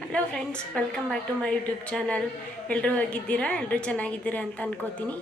Hello friends welcome back to my YouTube channel ಎಲ್ಲರೂ ಆಗಿದ್ದೀರಾ ಎಲ್ಲರೂ ಚೆನ್ನಾಗಿದ್ದೀರಾ ಅಂತ ಅನ್ಕೋತೀನಿ.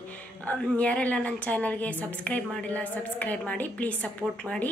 ಯಾರೆಲ್ಲ ನನ್ನ ಚಾನಲ್ಗೆ ಸಬ್ಸ್ಕ್ರೈಬ್ ಮಾಡಿಲ್ಲ ಸಬ್ಸ್ಕ್ರೈಬ್ ಮಾಡಿ ಪ್ಲೀಸ್ ಸಪೋರ್ಟ್ ಮಾಡಿ.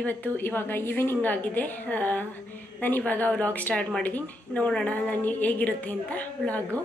ಇವತ್ತು ಇವಾಗ ಈವ್ನಿಂಗ್ ಆಗಿದೆ. ನಾನು ಇವಾಗ ವ್ಲಾಗ್ ಸ್ಟಾರ್ಟ್ ಮಾಡಿದ್ದೀನಿ ನೋಡೋಣ ನಾನು ಹೇಗಿರುತ್ತೆ ಅಂತ ವ್ಲಾಗು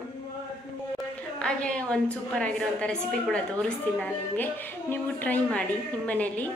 ಹಾಗೆ ಒಂದು ಸೂಪರ್ ಆಗಿರೋಂಥ ರೆಸಿಪಿ ಕೂಡ ತೋರಿಸ್ತೀನಿ ನಾನು ನಿಮಗೆ. ನೀವು ಟ್ರೈ ಮಾಡಿ ನಿಮ್ಮ ಮನೇಲಿ.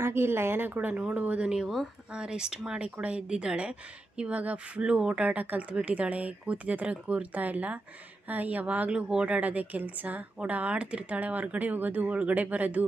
ಹಾಗೆ ಲಯನ ಕೂಡ ನೋಡ್ಬೋದು ನೀವು. ರೆಸ್ಟ್ ಮಾಡಿ ಕೂಡ ಎದ್ದಿದ್ದಾಳೆ. ಇವಾಗ ಫುಲ್ಲು ಓಡಾಟ ಕಲ್ತ್ಬಿಟ್ಟಿದ್ದಾಳೆ. ಕೂತಿದ್ದ ಹತ್ರ ಕೂರ್ತಾ ಇಲ್ಲ. ಯಾವಾಗಲೂ ಓಡಾಡೋದೇ ಕೆಲಸ. ಓಡಾಡ್ತಿರ್ತಾಳೆ, ಹೊರಗಡೆ ಹೋಗೋದು, ಒಳಗಡೆ ಬರೋದು.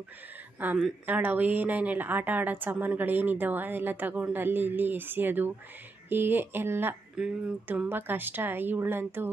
ಆಡವು ಏನೇನೆಲ್ಲ, ಆಟ ಆಡೋ ಸಾಮಾನುಗಳು ಏನಿದ್ದಾವೆ ಅದೆಲ್ಲ ತಗೊಂಡು ಅಲ್ಲಿ ಇಲ್ಲಿ ಎಸೆಯೋದು. ಹೀಗೆ ಎಲ್ಲ ತುಂಬ ಕಷ್ಟ. ಇವಳಂತೂ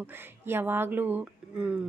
ಯಾವಾಗಲೂ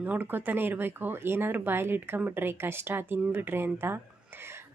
ನೋಡ್ಕೋತಾನೆ ಇರಬೇಕು. ಏನಾದರೂ ಬಾಯಲ್ಲಿ ಇಟ್ಕೊಂಬಿಟ್ರೆ ಕಷ್ಟ ತಿಂದ್ಬಿಟ್ರೆ ಅಂತ.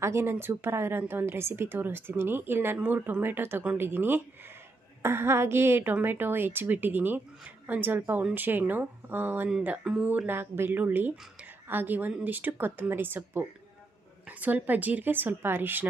ಹಾಗೆ ನಾನು ಸೂಪರ್ ಆಗಿರೋಂಥ ಒಂದು ರೆಸಿಪಿ ತೋರಿಸ್ತಿದ್ದೀನಿ. ಇಲ್ಲಿ ನಾನು ಮೂರು ಟೊಮೆಟೊ ತೊಗೊಂಡಿದ್ದೀನಿ. ಹಾಗೆ ಟೊಮೆಟೊ ಹೆಚ್ಚಿಬಿಟ್ಟಿದ್ದೀನಿ. ಒಂದು ಸ್ವಲ್ಪ ಹುಣಸೆಹಣ್ಣು ಒಂದು ಮೂರು ನಾಲ್ಕು ಬೆಳ್ಳುಳ್ಳಿ, ಹಾಗೆ ಒಂದಿಷ್ಟು ಕೊತ್ತಂಬರಿ ಸೊಪ್ಪು. ಸ್ವಲ್ಪ ಜೀರಿಗೆ, ಸ್ವಲ್ಪ ಅರಿಶಿನ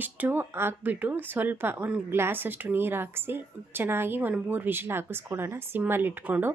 ಇಷ್ಟು ಹಾಕ್ಬಿಟ್ಟು ಸ್ವಲ್ಪ ಒಂದು ಗ್ಲಾಸಷ್ಟು ನೀರು ಹಾಕಿಸಿ, ಚೆನ್ನಾಗಿ ಒಂದು ಮೂರು ವಿಷಲ್ ಹಾಕಿಸ್ಕೊಡೋಣ. ಸಿಮ್ಮಲ್ಲಿ ಇಟ್ಕೊಂಡು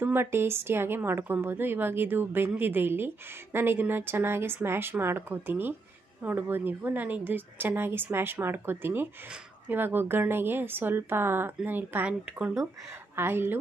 ತುಂಬ ಟೇಸ್ಟಿಯಾಗಿ ಮಾಡ್ಕೊಬೋದು. ಇವಾಗ ಇದು ಬೆಂದಿದೆ ಇಲ್ಲಿ. ನಾನು ಇದನ್ನು ಚೆನ್ನಾಗಿ ಸ್ಮ್ಯಾಶ್ ಮಾಡ್ಕೋತೀನಿ. ನೋಡ್ಬೋದು ನೀವು. ನಾನು ಇದು ಚೆನ್ನಾಗಿ ಸ್ಮ್ಯಾಶ್ ಮಾಡ್ಕೋತೀನಿ. ಇವಾಗ ಒಗ್ಗರಣೆಗೆ ಸ್ವಲ್ಪ ನಾನಿಲ್ಲಿ ಪ್ಯಾನ್ ಇಟ್ಕೊಂಡು ಆಯಿಲು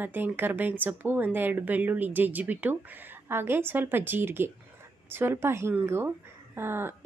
ಮತ್ತು ಇನ್ನು ಕರ್ಬೇವಿನ ಸೊಪ್ಪು ಒಂದೆರಡು ಬೆಳ್ಳುಳ್ಳಿ ಜಜ್ಜಿಬಿಟ್ಟು, ಹಾಗೆ ಸ್ವಲ್ಪ ಜೀರಿಗೆ, ಸ್ವಲ್ಪ ಹಿಂಗು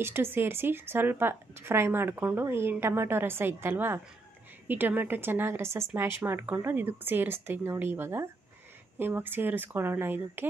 ಇಷ್ಟು ಸೇರಿಸಿ ಸ್ವಲ್ಪ ಫ್ರೈ ಮಾಡಿಕೊಂಡು, ಈ ಟೊಮೆಟೊ ರಸ ಇತ್ತಲ್ವಾ, ಈ ಟೊಮೆಟೊ ಚೆನ್ನಾಗಿ ರಸ ಸ್ಮ್ಯಾಶ್ ಮಾಡಿಕೊಂಡು ಇದಕ್ಕೆ ಸೇರಿಸ್ತೀನಿ ನೋಡಿ ಇವಾಗ. ಇವಾಗ ಸೇರಿಸ್ಕೊಳ್ಳೋಣ ಇದಕ್ಕೆ.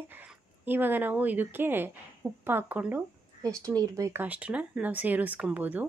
ಇವಾಗ ನಾವು ಇದಕ್ಕೆ ಉಪ್ಪು ಹಾಕ್ಕೊಂಡು ಎಷ್ಟು ನೀರು ಬೇಕೋ ಅಷ್ಟನ್ನ ನಾವು ಸೇರಿಸ್ಕೊಬೋದು.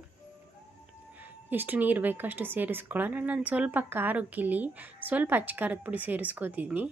ಎಷ್ಟು ನೀರು ಬೇಕೋ ಅಷ್ಟು ಸೇರಿಸ್ಕೊಳ್ಳೋಣ. ನಾನು ಸ್ವಲ್ಪ ಖಾರಕ್ಕಿಲ್ಲಿ ಸ್ವಲ್ಪ ಅಚ್ಚ ಖಾರದ ಪುಡಿ ಸೇರಿಸ್ಕೋತಿದ್ದೀನಿ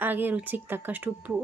ಹಾಗೆ ರುಚಿಗೆ ತಕ್ಕಷ್ಟು ಉಪ್ಪು,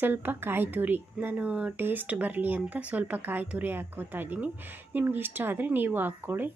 ಸ್ವಲ್ಪ ಕಾಯಿ ತುರಿ. ನಾನು ಟೇಸ್ಟ್ ಬರಲಿ ಅಂತ ಸ್ವಲ್ಪ ಕಾಯಿ ತುರಿ ಹಾಕ್ಕೋತಾ ಇದ್ದೀನಿ. ನಿಮ್ಗೆ ಇಷ್ಟ ಆದರೆ ನೀವು ಹಾಕ್ಕೊಳ್ಳಿ.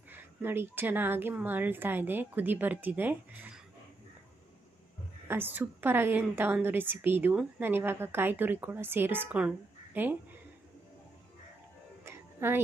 ನೋಡಿ, ಚೆನ್ನಾಗಿ ಮರಳ್ತಾ ಇದೆ, ಕುದಿ ಬರ್ತಿದೆ. ಸೂಪರಾಗಿರೋಂಥ ಒಂದು ರೆಸಿಪಿ ಇದು. ನಾನು ಇವಾಗ ಕಾಯಿ ತುರಿ ಕೂಡ ಸೇರಿಸ್ಕೊಂಡೆ.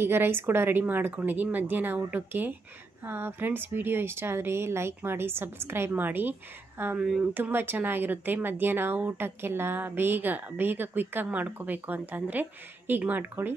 ಈಗ ರೈಸ್ ಕೂಡ ರೆಡಿ ಮಾಡ್ಕೊಂಡಿದ್ದೀನಿ ಮಧ್ಯಾಹ್ನ ಊಟಕ್ಕೆ. ಫ್ರೆಂಡ್ಸ್ ವಿಡಿಯೋ ಇಷ್ಟ ಆದರೆ ಲೈಕ್ ಮಾಡಿ ಸಬ್ಸ್ಕ್ರೈಬ್ ಮಾಡಿ. ತುಂಬ ಚೆನ್ನಾಗಿರುತ್ತೆ. ಮಧ್ಯಾಹ್ನ ಊಟಕ್ಕೆಲ್ಲ ಬೇಗ ಬೇಗ ಕ್ವಿಕ್ಕಾಗಿ ಮಾಡ್ಕೋಬೇಕು ಅಂತಂದರೆ ಈಗ ಮಾಡ್ಕೊಳ್ಳಿ.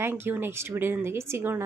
ಥ್ಯಾಂಕ್ ಯು ನೆಕ್ಸ್ಟ್ ವಿಡಿಯೋದೊಂದಿಗೆ ಸಿಗೋಣ.